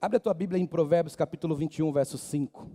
Abre a tua Bíblia em Provérbios capítulo 21, verso 5.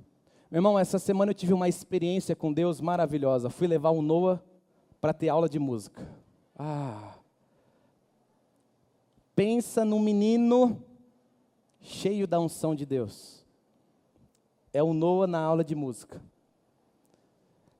Meu irmão, essa semana eu tive uma experiência com Deus maravilhosa. Fui levar o Noah para ter aula de música. Ah. Pensa num menino cheio da unção de Deus. É o Noah na aula de música.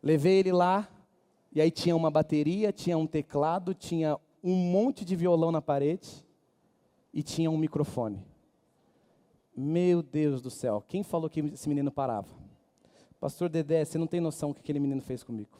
Levei ele lá, e aí tinha uma bateria, tinha um teclado, tinha um monte de violão na parede e tinha um microfone. Meu Deus do céu, quem falou que esse menino parava? Pastor Dedé, você não tem noção o que aquele menino fez comigo.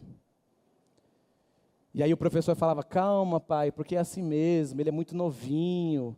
E aí o professor falava: calma, pai, porque é assim mesmo, ele é muito novinho,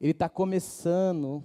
ele está começando.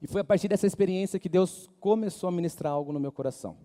E foi a partir dessa experiência que Deus começou a ministrar algo no meu coração.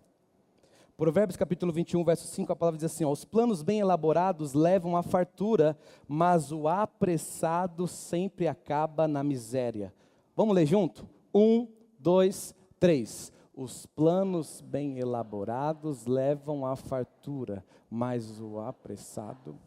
Provérbios capítulo 21, verso 5, a palavra diz assim: ó, Os planos bem elaborados levam à fartura, mas o apressado sempre acaba na miséria. Vamos ler junto? Um, dois, três. Os planos bem elaborados levam à fartura, mas o apressado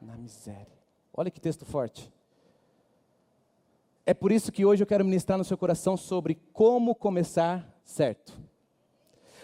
na miséria. Olha que texto forte. É por isso que hoje eu quero ministrar no seu coração sobre como começar certo.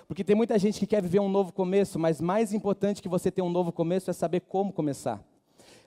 Porque tem muita gente que quer viver um novo começo, mas mais importante que você ter um novo começo é saber como começar.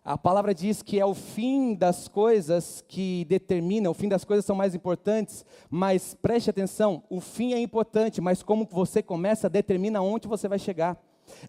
A palavra diz que é o fim das coisas que determina, o fim das coisas são mais importantes, mas preste atenção, o fim é importante, mas como você começa determina onde você vai chegar.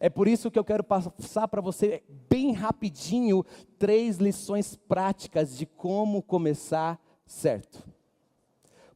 É por isso que eu quero passar para você bem rapidinho três lições práticas de como começar certo.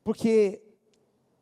Porque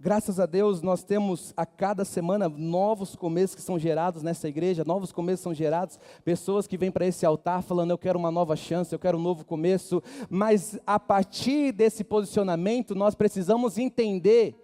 Graças a Deus, nós temos a cada semana novos começos que são gerados nessa igreja, novos começos são gerados, pessoas que vêm para esse altar falando: Eu quero uma nova chance, eu quero um novo começo. Mas a partir desse posicionamento, nós precisamos entender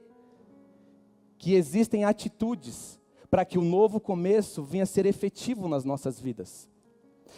que existem atitudes para que o novo começo venha a ser efetivo nas nossas vidas.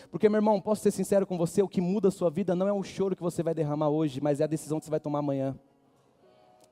Porque, meu irmão, posso ser sincero com você: o que muda a sua vida não é o choro que você vai derramar hoje, mas é a decisão que você vai tomar amanhã.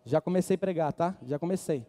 Já comecei a pregar, tá? Já comecei.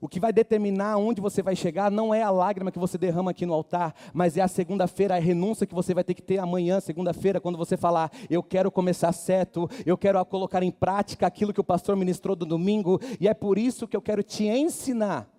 O que vai determinar onde você vai chegar não é a lágrima que você derrama aqui no altar, mas é a segunda-feira, a renúncia que você vai ter que ter amanhã, segunda-feira, quando você falar, eu quero começar certo, eu quero colocar em prática aquilo que o pastor ministrou do domingo, e é por isso que eu quero te ensinar,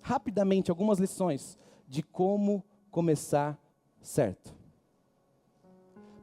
rapidamente, algumas lições de como começar certo.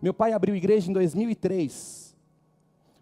Meu pai abriu igreja em 2003.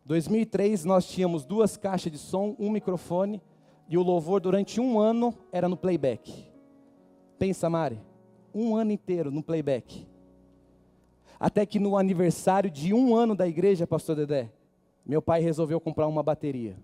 2003 nós tínhamos duas caixas de som, um microfone e o louvor durante um ano era no playback. Pensa, Mari, um ano inteiro no playback. Até que no aniversário de um ano da igreja, Pastor Dedé, meu pai resolveu comprar uma bateria.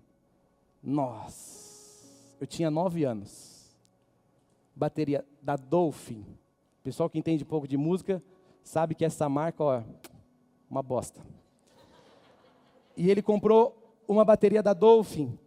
Nossa, eu tinha nove anos. Bateria da Dolphin. Pessoal que entende um pouco de música sabe que essa marca, ó, uma bosta e ele comprou uma bateria da Dolphin.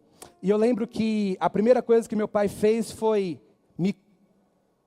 E eu lembro que a primeira coisa que meu pai fez foi me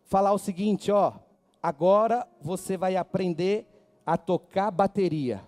falar o seguinte, ó, agora você vai aprender a tocar bateria.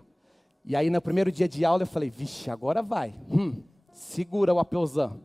E aí no primeiro dia de aula eu falei, vixe, agora vai. Hum, segura o apeuzão.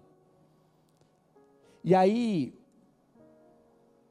E aí,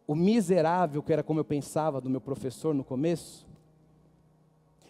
o miserável, que era como eu pensava do meu professor no começo,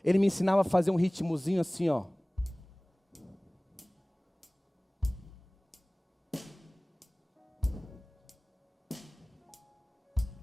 ele me ensinava a fazer um ritmozinho assim, ó.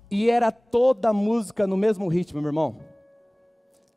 E era toda a música no mesmo ritmo, meu irmão.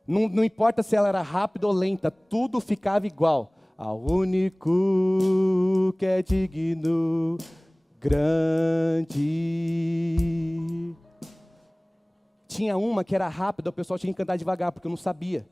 Não, não importa se ela era rápida ou lenta, tudo ficava igual. Ao único que é digno, grande. Tinha uma que era rápida, o pessoal tinha que cantar devagar, porque eu não sabia.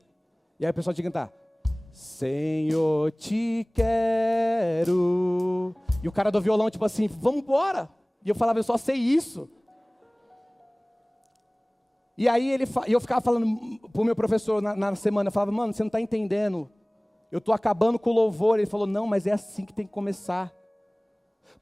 E aí o pessoal tinha que cantar. Senhor, te quero. E o cara do violão, tipo assim, vamos. E eu falava, eu só sei isso. E aí ele, eu ficava falando para o meu professor na, na, semana, eu falava, mano, você não está entendendo. Eu estou acabando com o louvor. Ele falou, não, mas é assim que tem que começar.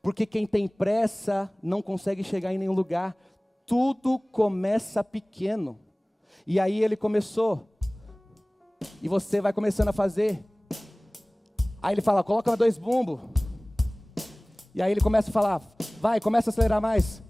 Porque quem tem pressa não consegue chegar em nenhum lugar. Tudo começa pequeno. E aí ele começou. E você vai começando a fazer. Aí ele fala, coloca dois bumbos. E aí ele começa a falar, vai, começa a acelerar mais.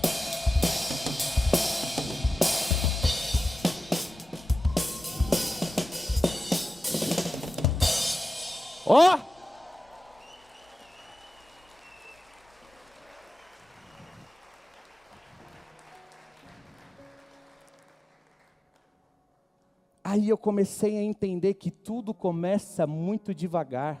Aí eu comecei a entender que tudo começa muito devagar.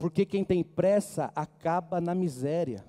Porque quem tem pressa acaba na miséria.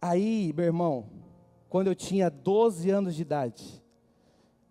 Aí, meu irmão, quando eu tinha 12 anos de idade,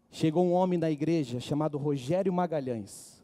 chegou um homem na igreja chamado Rogério Magalhães.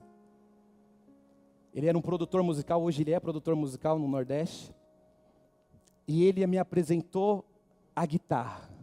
Ele era um produtor musical, hoje ele é produtor musical no Nordeste. E ele me apresentou a guitarra.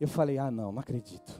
Eu falei: ah, não, não acredito.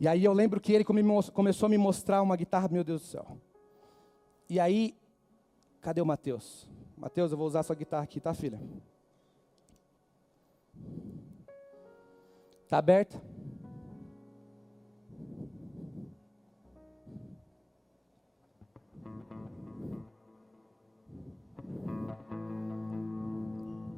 E aí eu lembro que ele começou a me mostrar uma guitarra, meu Deus do céu. E aí, cadê o Mateus? Mateus, eu vou usar sua guitarra aqui, tá, filha? Tá aberta?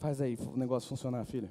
Faz aí o negócio funcionar, filha.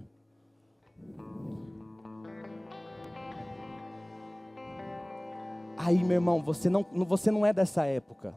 Aí, meu irmão, você não, você não é dessa época.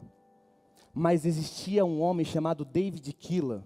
Mas existia um homem chamado David Keelan.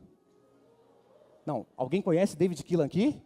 Não, alguém conhece David Keelan aqui?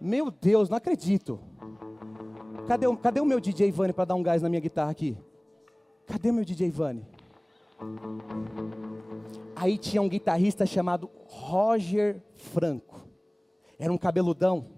Meu Deus, não acredito. Cadê, cadê o meu DJ Vani para dar um gás na minha guitarra aqui? Cadê meu DJ Vani? Aí tinha um guitarrista chamado Roger Franco. Era um cabeludão.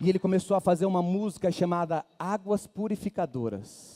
E ele começou a fazer uma música chamada Águas Purificadoras.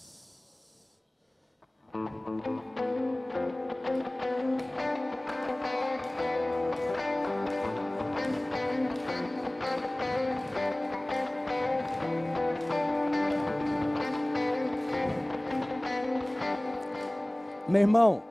Meu irmão,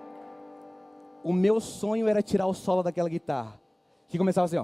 o meu sonho era tirar o solo daquela guitarra. Que começava assim, ó.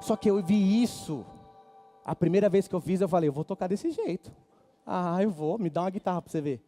Só que eu vi isso. A primeira vez que eu fiz, eu falei, eu vou tocar desse jeito. Ah, eu vou, me dá uma guitarra para você ver.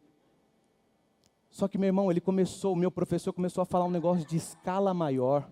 Só que meu irmão, ele começou, o meu professor começou a falar um negócio de escala maior.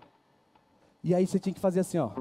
E aí você tinha que fazer assim, ó.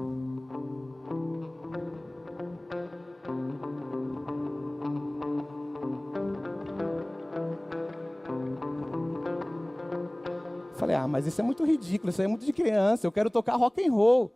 Falei, ah, mas isso é muito ridículo, isso é muito de criança, eu quero tocar rock and roll.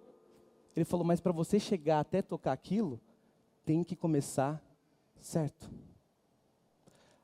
Ele falou, mas para você chegar até tocar aquilo, tem que começar certo.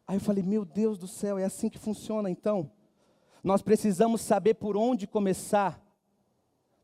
Aí eu falei, meu Deus do céu, é assim que funciona então? Nós precisamos saber por onde começar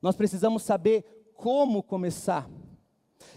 nós precisamos saber como começar.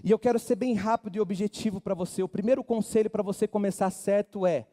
E eu quero ser bem rápido e objetivo para você. O primeiro conselho para você começar certo é: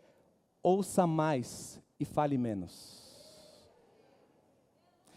ouça mais e fale menos.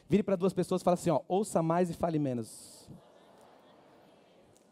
Vire para duas pessoas e fale assim: ó, ouça mais e fale menos.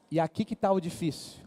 E aqui que está o difícil.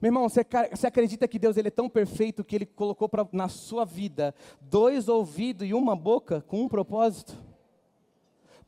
Meu irmão, você, você, acredita que Deus ele é tão perfeito que Ele colocou pra, na sua vida dois ouvidos e uma boca com um propósito?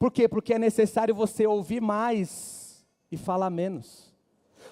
Por quê? Porque é necessário você ouvir mais e falar menos.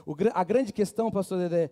O, a grande questão, pastor Dedé,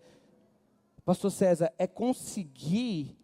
pastor César, é conseguir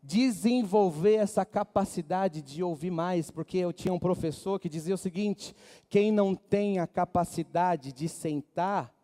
desenvolver essa capacidade de ouvir mais, porque eu tinha um professor que dizia o seguinte: quem não tem a capacidade de sentar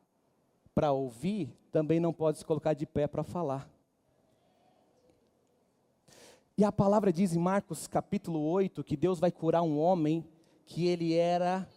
para ouvir, também não pode se colocar de pé para falar. E a palavra diz em Marcos capítulo 8 que Deus vai curar um homem que ele era.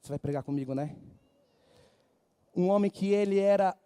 Você vai pregar comigo, né? Um homem que ele era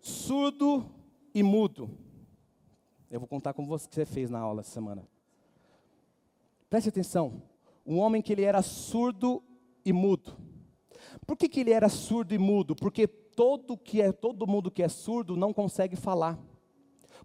surdo e mudo. Eu vou contar como você fez na aula essa semana. Preste atenção. Um homem que ele era surdo e mudo. Por que, que ele era surdo e mudo? Porque todo, que é, todo mundo que é surdo não consegue falar.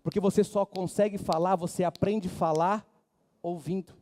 Porque você só consegue falar, você aprende a falar ouvindo.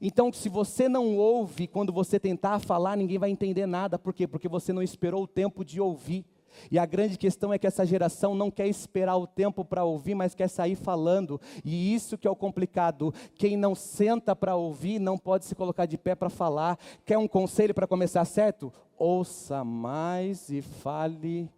Então, se você não ouve, quando você tentar falar, ninguém vai entender nada. Por quê? Porque você não esperou o tempo de ouvir. E a grande questão é que essa geração não quer esperar o tempo para ouvir, mas quer sair falando. E isso que é o complicado. Quem não senta para ouvir não pode se colocar de pé para falar. Quer um conselho para começar certo? Ouça mais e fale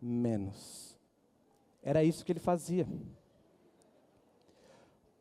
menos. Era isso que ele fazia.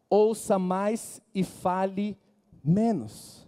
Ouça mais e fale menos.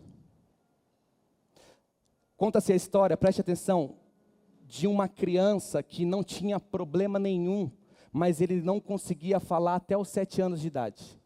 Conta-se a história, preste atenção, de uma criança que não tinha problema nenhum, mas ele não conseguia falar até os sete anos de idade.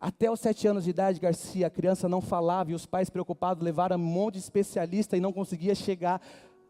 Até os sete anos de idade, Garcia, a criança não falava e os pais preocupados levaram um monte de especialista e não conseguia chegar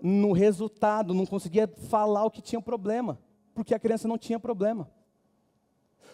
no resultado, não conseguia falar o que tinha problema, porque a criança não tinha problema.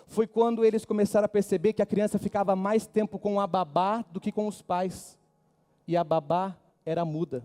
Foi quando eles começaram a perceber que a criança ficava mais tempo com a babá do que com os pais, e a babá era muda.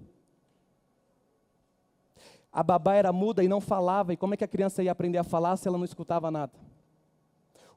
A babá era muda e não falava, e como é que a criança ia aprender a falar se ela não escutava nada?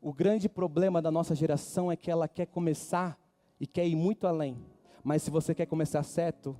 O grande problema da nossa geração é que ela quer começar e quer ir muito além. Mas se você quer começar certo,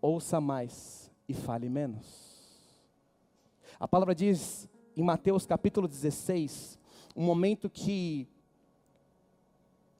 ouça mais e fale menos. A palavra diz em Mateus capítulo 16, um momento que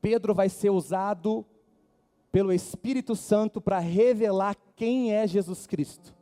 Pedro vai ser usado pelo Espírito Santo para revelar quem é Jesus Cristo.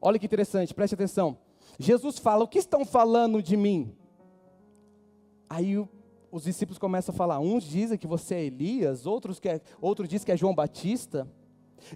Olha que interessante, preste atenção. Jesus fala: O que estão falando de mim? Aí os discípulos começam a falar: uns dizem que você é Elias, outros, que é, outros que é João Batista.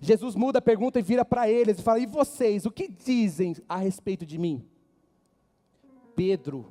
Jesus muda a pergunta e vira para eles e fala: E vocês, o que dizem a respeito de mim? Pedro,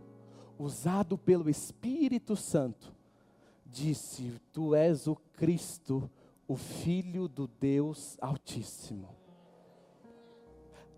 usado pelo Espírito Santo, disse: Tu és o Cristo, o Filho do Deus Altíssimo.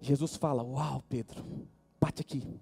Jesus fala: Uau, Pedro, bate aqui.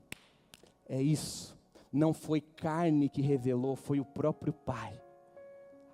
É isso. Não foi carne que revelou, foi o próprio Pai.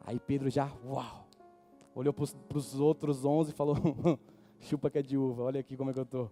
Aí Pedro já, uau, olhou para os outros onze e falou: chupa que é de uva, olha aqui como é que eu estou.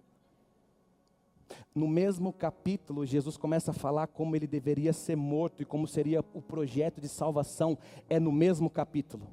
No mesmo capítulo, Jesus começa a falar como ele deveria ser morto e como seria o projeto de salvação. É no mesmo capítulo,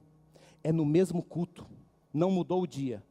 é no mesmo culto, não mudou o dia.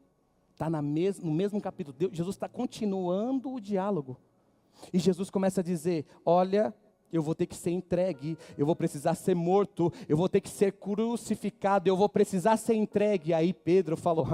Está mes no mesmo capítulo. Deus, Jesus está continuando o diálogo. E Jesus começa a dizer: Olha, eu vou ter que ser entregue, eu vou precisar ser morto, eu vou ter que ser crucificado, eu vou precisar ser entregue. Aí Pedro falou: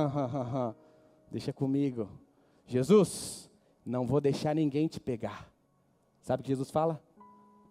Deixa comigo. Jesus, não vou deixar ninguém te pegar. Sabe o que Jesus fala?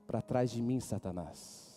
Para trás de mim, Satanás.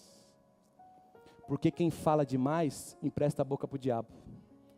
Porque quem fala demais empresta a boca para o diabo.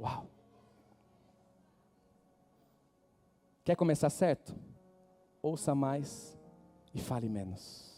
Uau! Quer começar certo? Ouça mais e fale menos.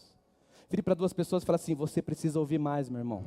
Vire para duas pessoas e fala assim: você precisa ouvir mais, meu irmão.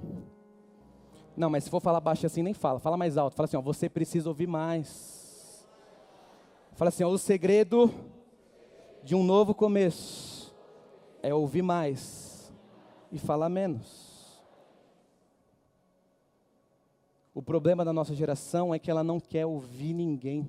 Não, mas se for falar baixo assim, nem fala. Fala mais alto. Fala assim: ó, você precisa ouvir mais. Fala assim: ó, o segredo de um novo começo é ouvir mais e falar menos. O problema da nossa geração é que ela não quer ouvir ninguém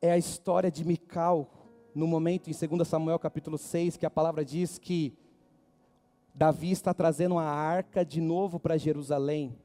é a história de Mical, no momento em 2 Samuel capítulo 6, que a palavra diz que Davi está trazendo a arca de novo para Jerusalém.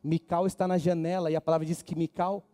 Mical está na janela e a palavra diz que Mical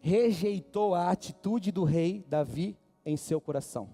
rejeitou a atitude do rei Davi em seu coração.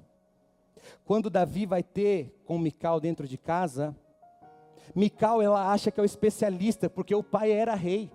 Quando Davi vai ter com Mical dentro de casa, Mical ela acha que é o especialista, porque o pai era rei.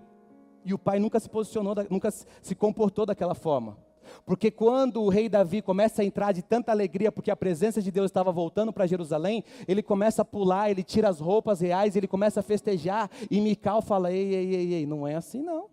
E o pai nunca se posicionou, nunca se comportou daquela forma. Porque quando o rei Davi começa a entrar de tanta alegria, porque a presença de Deus estava voltando para Jerusalém, ele começa a pular, ele tira as roupas reais, ele começa a festejar, e Mical fala: ei, ei, ei, ei, não é assim não.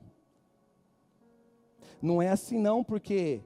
Não é assim não, porque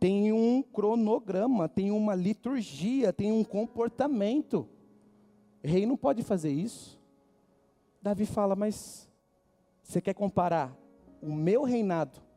tem um cronograma, tem uma liturgia, tem um comportamento. Rei não pode fazer isso. Davi fala, mas você quer comparar o meu reinado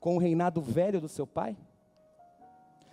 com o reinado velho do seu pai?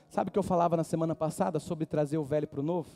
Sabe o que eu falava na semana passada sobre trazer o velho para o novo?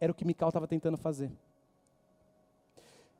Era o que Mical estava tentando fazer.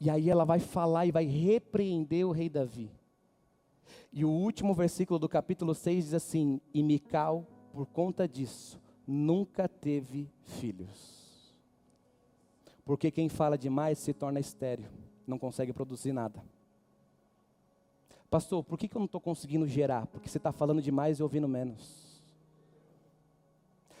E aí ela vai falar e vai repreender o rei Davi. E o último versículo do capítulo 6 diz assim: E Mical, por conta disso, nunca teve filhos. Porque quem fala demais se torna estéreo, não consegue produzir nada. Pastor, por que, eu não estou conseguindo gerar? Porque você está falando demais e ouvindo menos.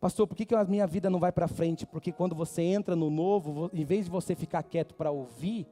Pastor, por que, que a minha vida não vai para frente? Porque quando você entra no novo, em vez de você ficar quieto para ouvir,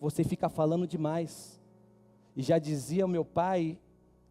você fica falando demais. E já dizia o meu pai,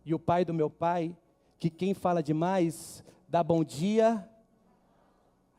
e o pai do meu pai, que quem fala demais dá bom dia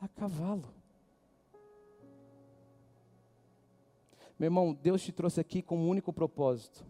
a cavalo. Meu irmão, Deus te trouxe aqui com um único propósito: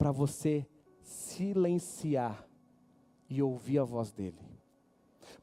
para você silenciar e ouvir a voz dEle.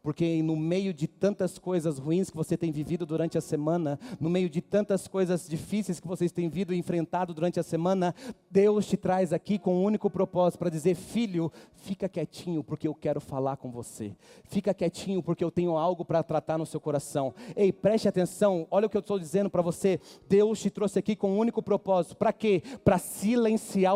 Porque no meio de tantas coisas ruins que você tem vivido durante a semana, no meio de tantas coisas difíceis que vocês têm vindo e enfrentado durante a semana, Deus te traz aqui com um único propósito para dizer: filho, fica quietinho porque eu quero falar com você. Fica quietinho porque eu tenho algo para tratar no seu coração. Ei, preste atenção, olha o que eu estou dizendo para você. Deus te trouxe aqui com um único propósito. Para quê? Para silenciar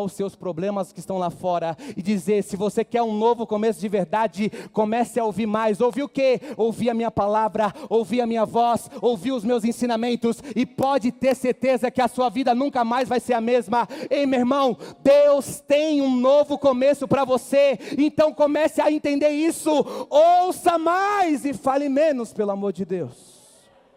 os seus problemas que estão lá fora e dizer: se você quer um novo começo de verdade, comece a ouvir mais, ouvir o quê? Ouvir a minha palavra, ouvir a minha voz, ouvir os meus ensinamentos, e pode ter certeza que a sua vida nunca mais vai ser a mesma. Ei, meu irmão, Deus tem um novo começo para você, então comece a entender isso. Ouça mais e fale menos, pelo amor de Deus.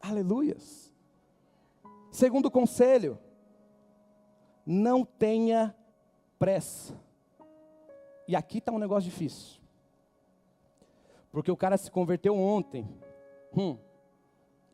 Aleluias. Segundo conselho, não tenha pressa. E aqui está um negócio difícil. Porque o cara se converteu ontem. Hum.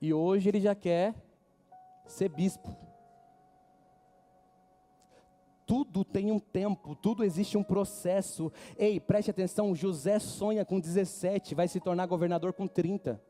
E hoje ele já quer ser bispo. Tudo tem um tempo, tudo existe um processo. Ei, preste atenção: José sonha com 17, vai se tornar governador com 30.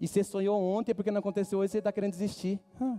E você sonhou ontem porque não aconteceu hoje, você está querendo desistir. Hum.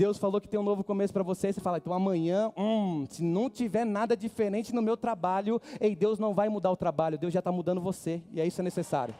Deus falou que tem um novo começo para você, você fala, então amanhã, hum, se não tiver nada diferente no meu trabalho, ei, Deus não vai mudar o trabalho, Deus já está mudando você, e é isso é necessário.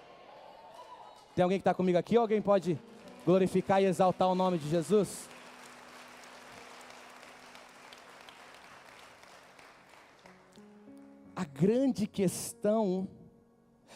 Tem alguém que está comigo aqui? Alguém pode glorificar e exaltar o nome de Jesus? A grande questão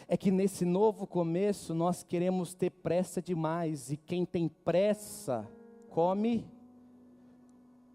é que nesse novo começo nós queremos ter pressa demais, e quem tem pressa, come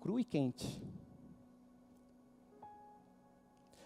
cru e quente.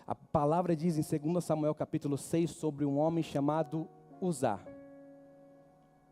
A palavra diz em 2 Samuel capítulo 6 sobre um homem chamado Uzá.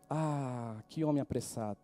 Ah, que homem apressado.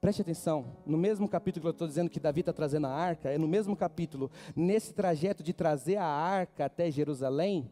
Preste atenção, no mesmo capítulo que eu estou dizendo que Davi está trazendo a arca, é no mesmo capítulo, nesse trajeto de trazer a arca até Jerusalém,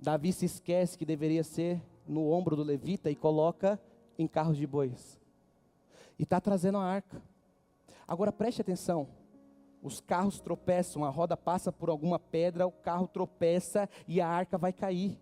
Davi se esquece que deveria ser no ombro do levita e coloca em carros de bois. E está trazendo a arca. Agora preste atenção. Os carros tropeçam, a roda passa por alguma pedra, o carro tropeça e a arca vai cair.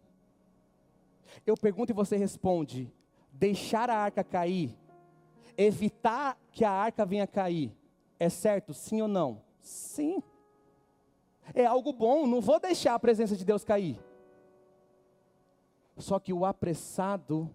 Eu pergunto e você responde: deixar a arca cair, evitar que a arca venha cair, é certo? Sim ou não? Sim. É algo bom, não vou deixar a presença de Deus cair. Só que o apressado,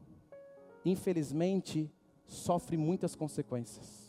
infelizmente, sofre muitas consequências.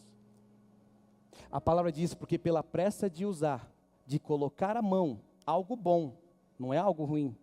A palavra diz: porque pela pressa de usar, de colocar a mão, algo bom, não é algo ruim,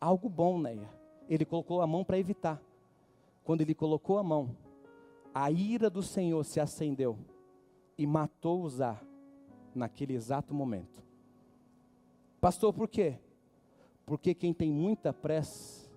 algo bom, Neia. Ele colocou a mão para evitar. Quando ele colocou a mão, a ira do Senhor se acendeu e matou Uzá naquele exato momento. Pastor, por quê? Porque quem tem muita pressa,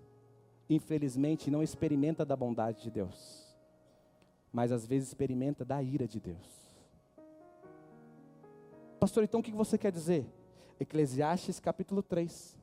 infelizmente, não experimenta da bondade de Deus, mas às vezes experimenta da ira de Deus. Pastor, então o que você quer dizer? Eclesiastes capítulo 3.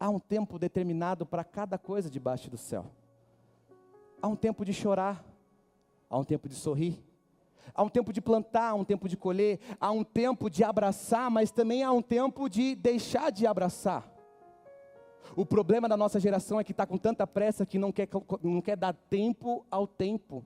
Há um tempo determinado para cada coisa debaixo do céu. Há um tempo de chorar, há um tempo de sorrir, há um tempo de plantar, há um tempo de colher, há um tempo de abraçar, mas também há um tempo de deixar de abraçar. O problema da nossa geração é que está com tanta pressa que não quer, não quer dar tempo ao tempo.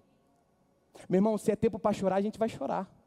Meu irmão, se é tempo para chorar, a gente vai chorar.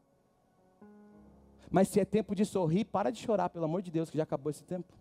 Mas se é tempo de sorrir, para de chorar, pelo amor de Deus, que já acabou esse tempo.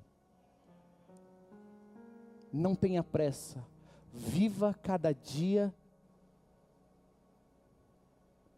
Não tenha pressa. Viva cada dia.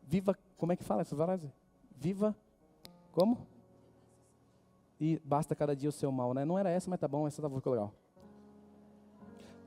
Viva, como é que fala essa frase? Viva como? E basta cada dia o seu mal, né? Não era essa, mas tá bom, essa tá ficou legal.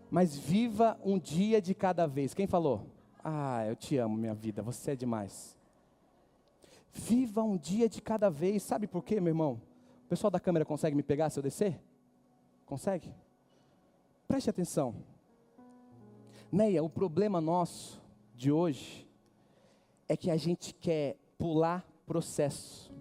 Mas viva um dia de cada vez. Quem falou? Ah, eu te amo, minha vida, você é demais. Viva um dia de cada vez. Sabe por quê, meu irmão? O pessoal da câmera consegue me pegar se eu descer? Consegue? Preste atenção. Neia, o problema nosso de hoje é que a gente quer pular processo.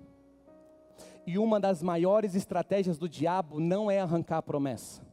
E uma das maiores estratégias do diabo não é arrancar a promessa.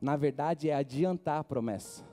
Na verdade, é adiantar a promessa.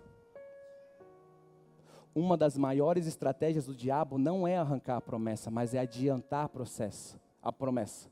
Uma das maiores estratégias do diabo não é arrancar a promessa, mas é adiantar a processo, a promessa.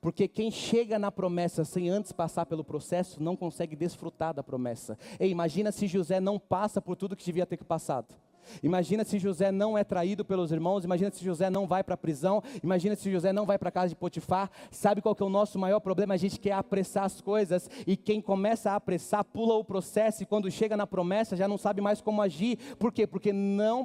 Porque quem chega na promessa sem antes passar pelo processo não consegue desfrutar da promessa. E imagina se José não passa por tudo que devia ter passado. Imagina se José não é traído pelos irmãos, imagina se José não vai para a prisão, imagina se José não vai para a casa de Potifar. Sabe qual que é o nosso maior problema? A gente quer apressar as coisas e quem começa a apressar pula o processo e quando chega na promessa já não sabe mais como agir. Por quê? Porque não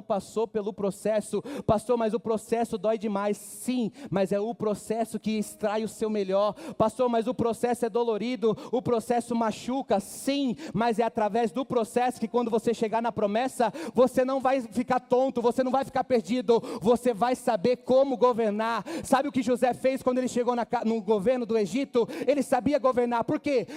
passou pelo processo. Pastor, mas o processo dói demais. Sim, mas é o processo que extrai o seu melhor. Pastor, mas o processo é dolorido, o processo machuca. Sim, mas é através do processo que quando você chegar na promessa, você não vai vai ficar tonto, você não vai ficar perdido, você vai saber como governar. Sabe o que José fez quando ele chegou na, no governo do Egito? Ele sabia governar, por quê?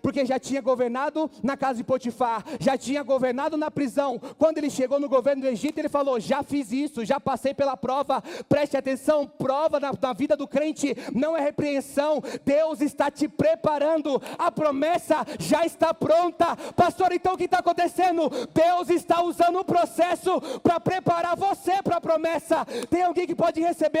Porque já tinha governado na casa de Potifar, já tinha governado na prisão. Quando ele chegou no governo do Egito, ele falou: Já fiz isso, já passei pela prova. Preste atenção: prova na, na vida do crente não é repreensão, Deus está te preparando, a promessa já está pronta. Pastor, então o que está acontecendo? Deus está usando o processo para preparar você para a promessa. Tem alguém que pode receber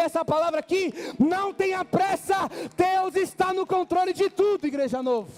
essa palavra aqui? Não tenha pressa, Deus está no controle de tudo, igreja novo.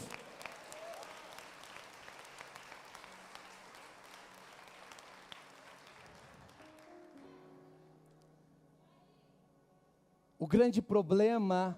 O grande problema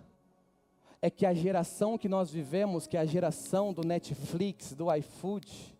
é que a geração que nós vivemos, que é a geração do Netflix, do iFood,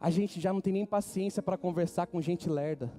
a gente já não tem nem paciência para conversar com gente lerda.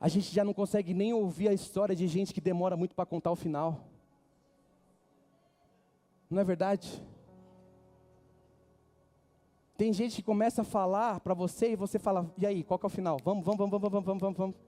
A gente já não consegue nem ouvir a história de gente que demora muito para contar o final. Não é verdade? Tem gente que começa a falar para você e você fala, e aí, qual que é o final? Vamos, vamos, vamos, vamos, vamos, vamos, vamos.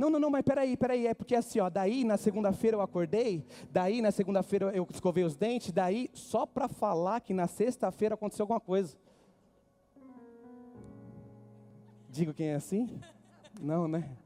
Não, não, não, mas peraí, peraí, é porque assim, ó, daí na segunda-feira eu acordei, daí na segunda-feira eu escovei os dentes, daí só para falar que na sexta-feira aconteceu alguma coisa. Digo quem é assim? Não, né?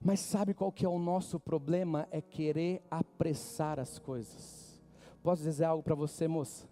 Mas sabe qual que é o nosso problema? É querer apressar as coisas. Posso dizer algo para você, moça?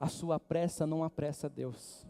A sua pressa não apressa Deus.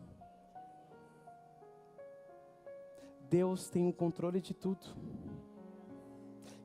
Deus tem o controle de tudo.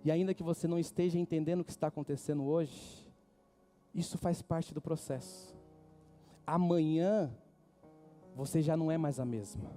E ainda que você não esteja entendendo o que está acontecendo hoje, isso faz parte do processo. Amanhã, você já não é mais a mesma.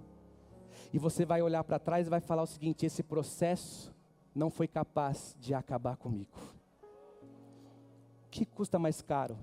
E você vai olhar para trás e vai falar o seguinte: esse processo não foi capaz de acabar comigo. O que custa mais caro?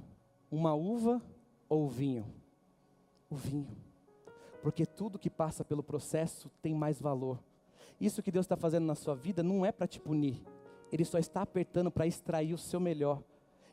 Uma uva ou o vinho? O vinho porque tudo que passa pelo processo tem mais valor. Isso que Deus está fazendo na sua vida não é para te punir, Ele só está apertando para extrair o seu melhor.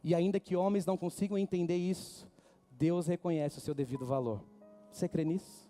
E ainda que homens não consigam entender isso, Deus reconhece o seu devido valor. Você crê nisso?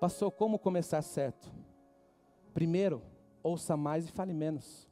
Pastor, como começar certo? Primeiro, ouça mais e fale menos.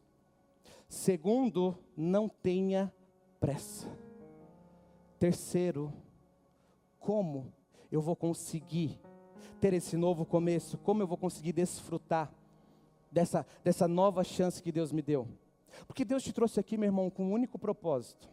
Segundo, não tenha pressa. Terceiro, como eu vou conseguir ter esse novo começo? Como eu vou conseguir desfrutar dessa, dessa nova chance que Deus me deu? Porque Deus te trouxe aqui, meu irmão, com um único propósito: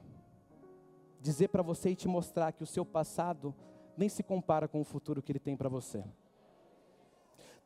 dizer para você e te mostrar que o seu passado nem se compara com o futuro que Ele tem para você.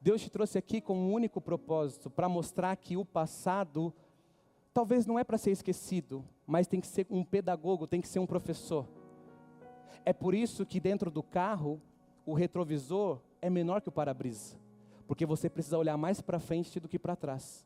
Deus te trouxe aqui com um único propósito, para mostrar que o passado talvez não é para ser esquecido, mas tem que ser um pedagogo, tem que ser um professor. É por isso que dentro do carro, o retrovisor é menor que o para-brisa, porque você precisa olhar mais para frente do que para trás.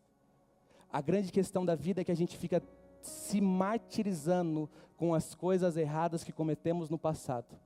A grande questão da vida é que a gente fica se martirizando com as coisas erradas que cometemos no passado.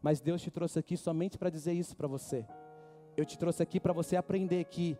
Mas Deus te trouxe aqui somente para dizer isso para você. Eu te trouxe aqui para você aprender que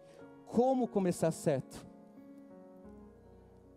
como começar certo.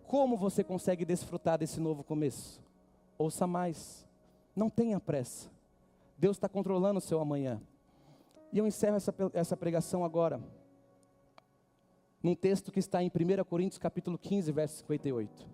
Como você consegue desfrutar desse novo começo? Ouça mais. Não tenha pressa. Deus está controlando o seu amanhã. E eu encerro essa, essa pregação agora. Num texto que está em 1 Coríntios capítulo 15, verso 58.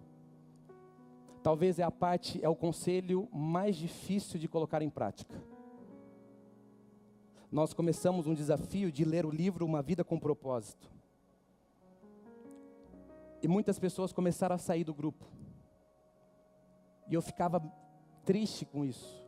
Talvez é a parte, é o conselho mais difícil de colocar em prática. nós começamos um desafio de ler o livro Uma Vida com Propósito. E muitas pessoas começaram a sair do grupo. E eu ficava triste com isso.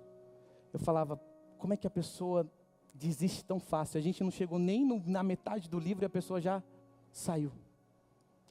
Eu falava, como é que a pessoa desiste tão fácil? A gente não chegou nem no, na metade do livro e a pessoa já saiu.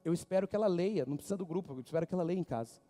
Eu espero que ela leia, não precisa do grupo, eu espero que ela leia em casa.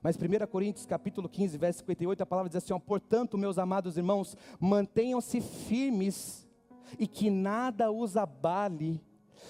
Mas 1 Coríntios capítulo 15, verso 58, a palavra diz assim: ó, Portanto, meus amados irmãos, mantenham-se firmes e que nada os abale.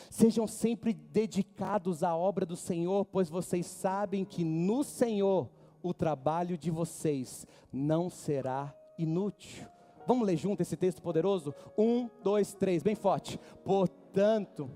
Sejam sempre dedicados à obra do Senhor, pois vocês sabem que no Senhor o trabalho de vocês não será inútil. Vamos ler junto esse texto poderoso? Um, dois, três, bem forte. Portanto,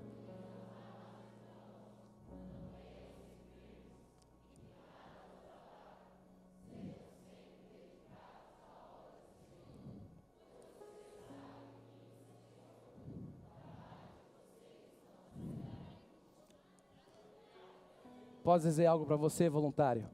Posso dizer algo para você, voluntário?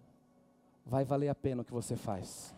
Vai valer a pena o que você faz.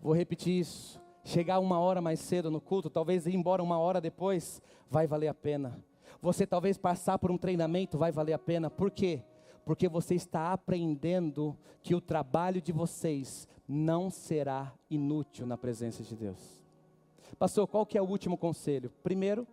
Vou repetir isso. Chegar uma hora mais cedo no culto, talvez ir embora uma hora depois, vai valer a pena. Você talvez passar por um treinamento, vai valer a pena. Por quê? Porque você está aprendendo que o trabalho de vocês não será inútil na presença de Deus. Pastor, qual que é o último conselho? Primeiro,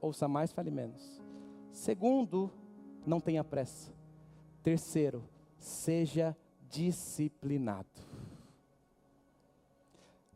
ouça mais, fale menos. Segundo, não tenha pressa. Terceiro, seja disciplinado.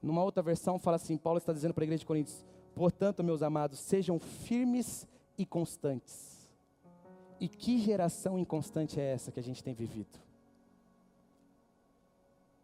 Numa outra versão fala assim, Paulo está dizendo para a igreja de Coríntios, portanto, meus amados, sejam firmes e constantes. E que geração inconstante é essa que a gente tem vivido?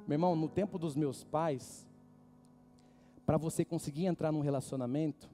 Meu irmão, no tempo dos meus pais, para você conseguir entrar num relacionamento,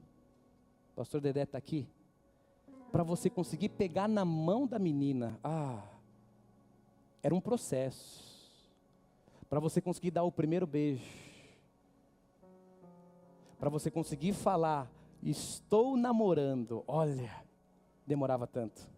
o pastor Dedé está aqui, para você conseguir pegar na mão da menina, ah, era um processo. Para você conseguir dar o primeiro beijo. Para você conseguir falar, estou namorando. Olha, demorava tanto.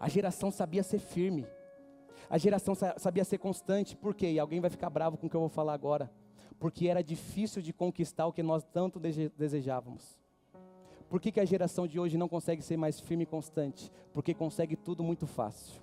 A geração sabia ser firme. A geração sabia ser constante. Por quê? E alguém vai ficar bravo com o que eu vou falar agora. Porque era difícil de conquistar o que nós tanto desejávamos. Por que, que a geração de hoje não consegue ser mais firme e constante? Porque consegue tudo muito fácil.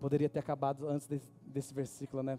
Poderia ter acabado antes desse, desse versículo, né?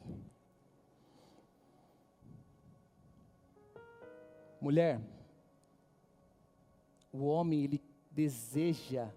Mulher, o homem ele deseja,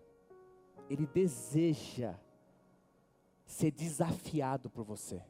ele deseja ser desafiado por você.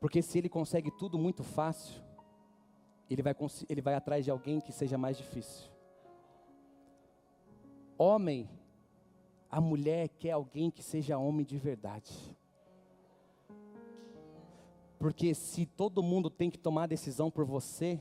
Porque se ele consegue tudo muito fácil, ele vai, ele vai atrás de alguém que seja mais difícil. Homem, a mulher quer alguém que seja homem de verdade. Porque se todo mundo tem que tomar decisão por você,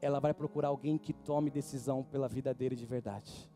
ela vai procurar alguém que tome decisão pela vida dele de verdade.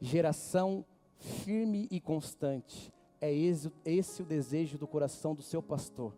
Geração firme e constante. É esse, esse o desejo do coração do seu pastor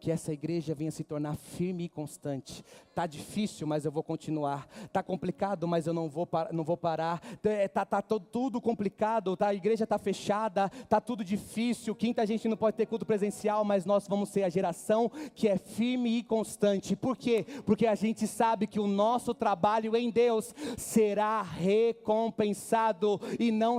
que essa igreja venha se tornar firme e constante. Tá difícil, mas eu vou continuar. Tá complicado, mas eu não vou, par não vou parar. É, tá, tá, tudo complicado, tá? A igreja tá fechada, tá tudo difícil. Quinta a gente não pode ter culto presencial, mas nós vamos ser a geração que é firme e constante. Por quê? Porque a gente sabe que o nosso trabalho em Deus será recompensado e não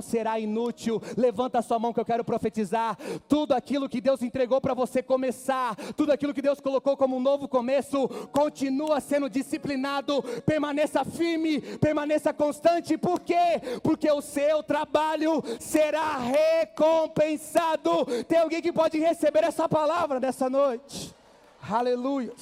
será inútil. Levanta a sua mão que eu quero profetizar. Tudo aquilo que Deus entregou para você começar, tudo tudo aquilo que Deus colocou como um novo começo, continua sendo disciplinado, permaneça firme, permaneça constante, por quê? Porque o seu trabalho será recompensado. Tem alguém que pode receber essa palavra nessa noite? Aleluia.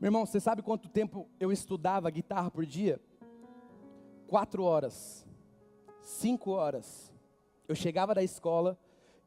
Meu irmão, você sabe quanto tempo eu estudava guitarra por dia? Quatro horas, cinco horas. Eu chegava da escola,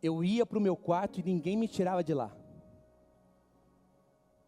eu ia para o meu quarto e ninguém me tirava de lá.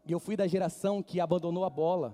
E eu fui da geração que abandonou a bola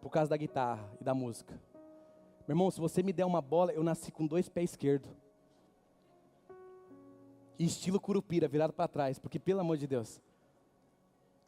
por causa da guitarra e da música. Meu irmão, se você me der uma bola, eu nasci com dois pés esquerdos. Estilo curupira, virado para trás, porque pelo amor de Deus.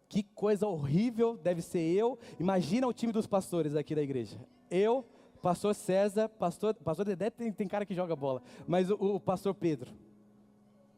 Que coisa horrível deve ser eu. Imagina o time dos pastores aqui da igreja. Eu, pastor César, pastor, pastor Dedé tem, tem cara que joga bola, mas o, o pastor Pedro.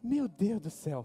Meu Deus do céu.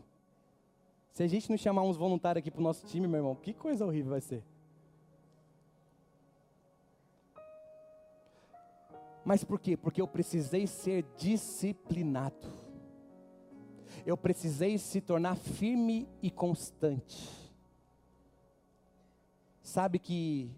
Se a gente não chamar uns voluntários aqui para o nosso time, meu irmão, que coisa horrível vai ser. Mas por quê? Porque eu precisei ser disciplinado. Eu precisei se tornar firme e constante. Sabe que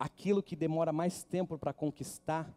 aquilo que demora mais tempo para conquistar,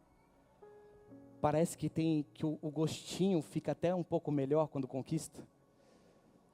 parece que tem que o, o gostinho fica até um pouco melhor quando conquista.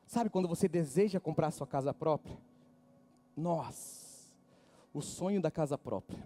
Sabe quando você deseja comprar sua casa própria? Nós, o sonho da casa própria.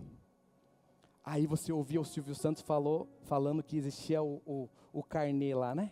Aí você ouvia o Silvio Santos falou, falando que existia o, o, o carnê lá, né?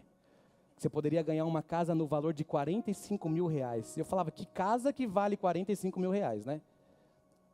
Você poderia ganhar uma casa no valor de 45 mil reais. Eu falava, que casa que vale 45 mil reais, né?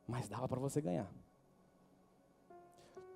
Mas dava para você ganhar.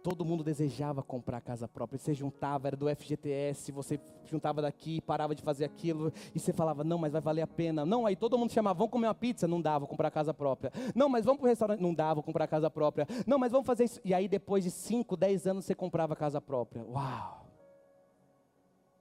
Todo mundo desejava comprar casa própria. Você juntava, era do FGTS, você juntava daqui, parava de fazer aquilo, e você falava, não, mas vai valer a pena. Não, aí todo mundo chamava, vamos comer uma pizza, não dava, comprar casa própria. Não, mas vamos para o restaurante, não dava, comprar casa própria. Não, mas vamos fazer isso. E aí depois de 5, 10 anos você comprava casa própria. Uau!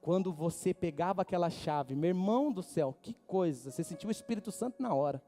Quando você pegava aquela chave, meu irmão do céu, que coisa, você sentiu o Espírito Santo na hora.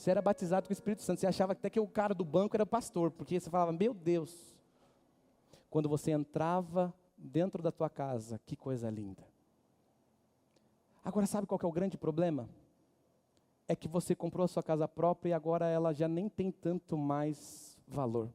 Você era batizado com o Espírito Santo. Você achava até que o cara do banco era pastor, porque você falava, meu Deus. Quando você entrava dentro da tua casa, que coisa linda. Agora, sabe qual é o grande problema? É que você comprou a sua casa própria e agora ela já nem tem tanto mais valor.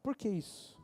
Por que isso?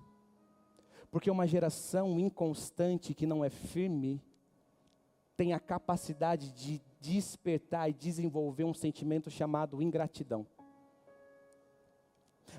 Porque uma geração inconstante que não é firme tem a capacidade de despertar e desenvolver um sentimento chamado ingratidão.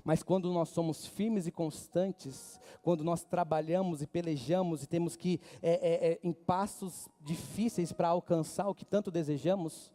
Mas quando nós somos firmes e constantes, quando nós trabalhamos e pelejamos e temos que é, é, é, em passos difíceis para alcançar o que tanto desejamos,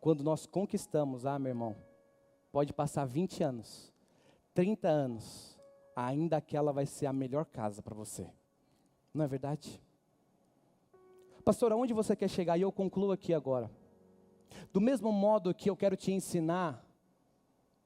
quando nós conquistamos, ah, meu irmão, pode passar 20 anos, 30 anos, ainda aquela vai ser a melhor casa para você. Não é verdade? Pastor, aonde você quer chegar? E eu concluo aqui agora. Do mesmo modo que eu quero te ensinar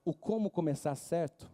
o como começar certo,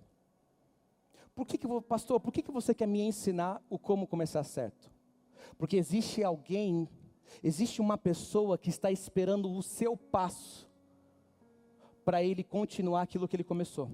por que, que pastor, por que, que você quer me ensinar o como começar certo? Porque existe alguém, existe uma pessoa que está esperando o seu passo para ele continuar aquilo que ele começou.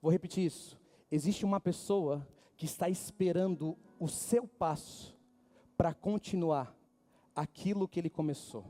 Vou repetir isso. Existe uma pessoa que está esperando o seu passo para continuar aquilo que ele começou.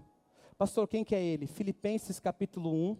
Pastor, quem que é ele? Filipenses capítulo 1,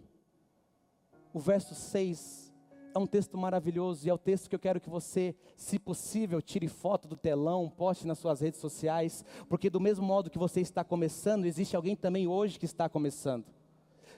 o verso 6. É um texto maravilhoso e é o texto que eu quero que você, se possível, tire foto do telão, poste nas suas redes sociais, porque do mesmo modo que você está começando, existe alguém também hoje que está começando.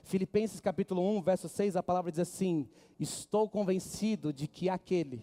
Filipenses capítulo 1, verso 6, a palavra diz assim: Estou convencido de que aquele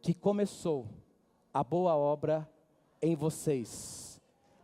que começou a boa obra em vocês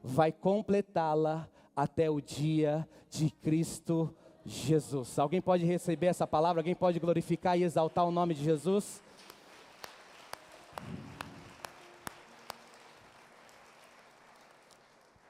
vai completá-la até o dia de Cristo Jesus. Alguém pode receber essa palavra? Alguém pode glorificar e exaltar o nome de Jesus?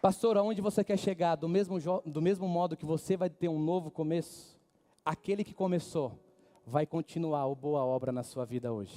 Pastor, aonde você quer chegar? Do mesmo, do mesmo modo que você vai ter um novo começo, aquele que começou vai continuar a boa obra na sua vida hoje.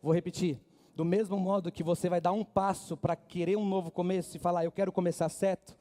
Vou repetir. Do mesmo modo que você vai dar um passo para querer um novo começo e falar, eu quero começar certo.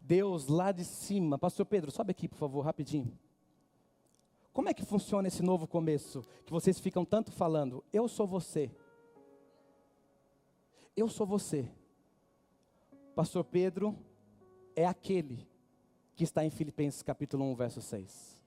Deus lá de cima, Pastor Pedro, sobe aqui por favor, rapidinho. Como é que funciona esse novo começo que vocês ficam tanto falando? Eu sou você. Eu sou você. Pastor Pedro é aquele que está em Filipenses capítulo 1, verso 6.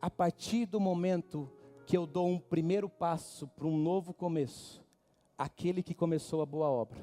A partir do momento que eu dou um primeiro passo para um novo começo, aquele que começou a boa obra.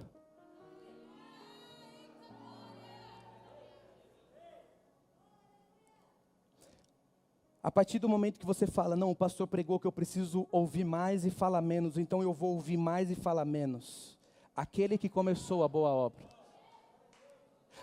A partir do momento que você fala, não, o pastor pregou que eu preciso ouvir mais e falar menos, então eu vou ouvir mais e falar menos. Aquele que começou a boa obra.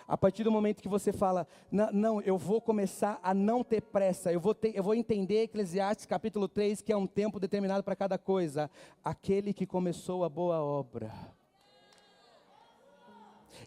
A partir do momento que você fala, não, eu vou começar a não ter pressa, eu vou, ter, eu vou entender Eclesiastes capítulo 3, que é um tempo determinado para cada coisa. Aquele que começou a boa obra.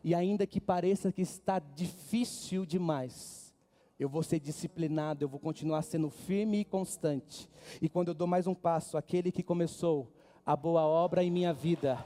E ainda que pareça que está difícil demais, eu vou ser disciplinado, eu vou continuar sendo firme e constante. E quando eu dou mais um passo, aquele que começou a boa obra em minha vida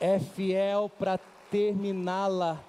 é fiel para terminá-la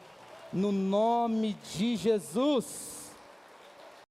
no nome de Jesus.